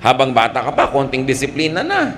Habang bata ka pa, konting disiplina na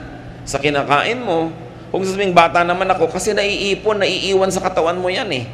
sa kinakain mo. Kung sasabihin bata naman ako, kasi naiipon, naiiwan sa katawan mo yan eh.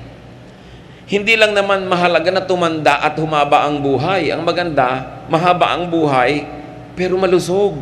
Hindi lang naman mahalaga na tumanda at humaba ang buhay. Ang maganda, mahaba ang buhay, pero malusog.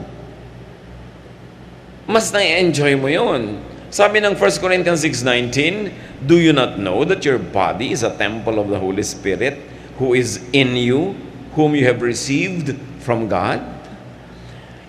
Mas na-enjoy mo yon. Sabi ng 1 Corinthians 6.19, Do you not know that your body is a temple of the Holy Spirit who is in you, whom you have received from God?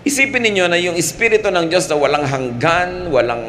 Isipin ninyo na yung Espiritu ng Diyos na walang hanggan, walang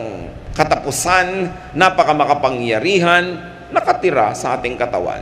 katapusan, napakamakapangyarihan, nakatira sa ating katawan.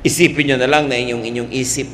Isipin nyo na lang na inyong inyong isip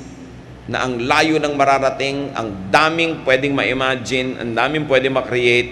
na ang layo ng mararating, ang daming pwedeng ma-imagine, ang daming pwedeng ma-create,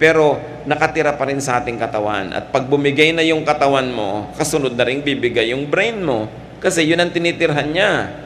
pero nakatira pa rin sa ating katawan. At pag bumigay na yung katawan mo, kasunod na rin bibigay yung brain mo. Kasi yun ang tinitirhan niya.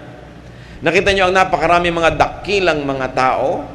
Nakita nyo ang napakarami mga dakilang mga tao,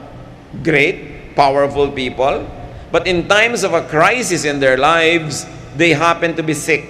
great, powerful people, but in times of a crisis in their lives, they happen to be sick.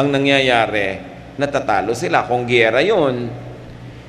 Ang nangyayari, natatalo sila. Kung giyera yun,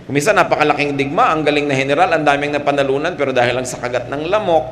Kumisa napakalaking digma, ang galing na general, ang daming napanalunan, pero dahil lang sa kagat ng lamok,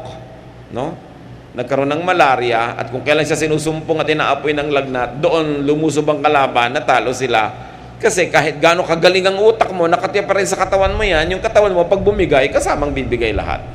no? Nagkaroon ng malaria, at kung kailan siya sinusumpong at inaapoy ng lagnat, doon lumusob ang kalaban, natalo sila. Kasi kahit gaano kagaling ang utak mo, nakatira pa rin sa katawan mo yan, yung katawan mo, pag bumigay, kasamang bibigay lahat.